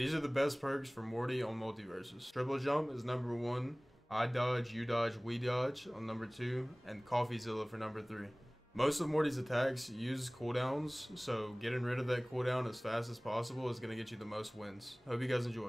These are the best perks for Morty on MultiVersus. Triple Jump is number one. I dodge, you dodge, we dodge on number two, and Coffeezilla for number three. Most of Morty's attacks use cooldowns, so getting rid of that cooldown as fast as possible is going to get you the most wins. Hope you guys enjoy.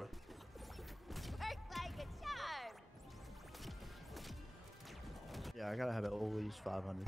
Yeah, I gotta have at least 500.